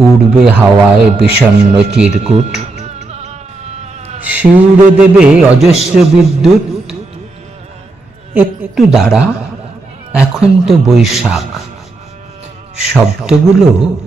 উড়বে হাওয়ায় বিষণ্ণ চিরকুট। শিউড়ে দেবে অজস্র বিদ্যুৎ। একটু দাঁড়া, এখন তো বৈশাখ। শব্দগুলো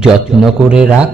যত্ন করে রাখ।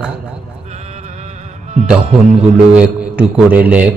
দহনগুলো একটু করে লেখ।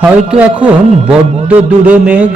হয়তো এখন বড্ড দূরে মেঘ।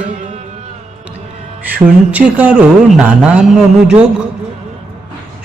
শুনছে কারও নানান অনুযোগ।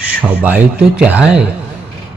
সবাই তো চায়,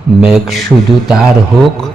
মেঘ শুধু তার হোক।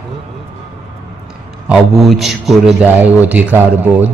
অবুজ করে দেয় অধিকার বোধ।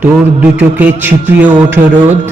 তোর দুটোকে ছিপিয়ে ওঠে রোদ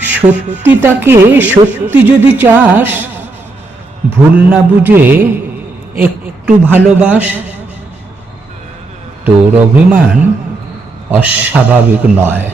সত্যি তাকে, সত্যি যদি চাস, ভুল না বুঝে একটু ভালোবাস। তোর অভিমান অস্বাভাবিক নয়।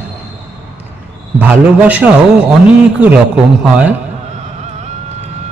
ভালোবাসাও অনেক রকম হয়।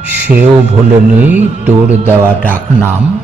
সেও ভোলেনি তোর দেওয়া ডাক নাম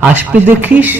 আসবে দেখিস,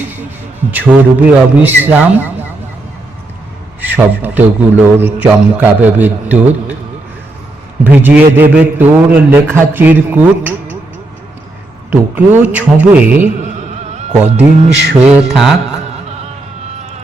ঝরবে অবিশ্রাম। শব্দগুলোর চমকাবে বিদ্যুৎ। ভিজিয়ে দেবে তোর লেখা চিরকুট। তোকেও ছোঁবে কদিন শুয়ে থাক।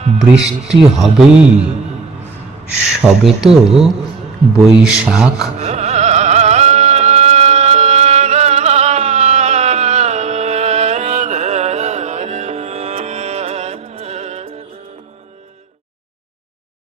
বৃষ্টি হবেই। সবে তো বৈশাখ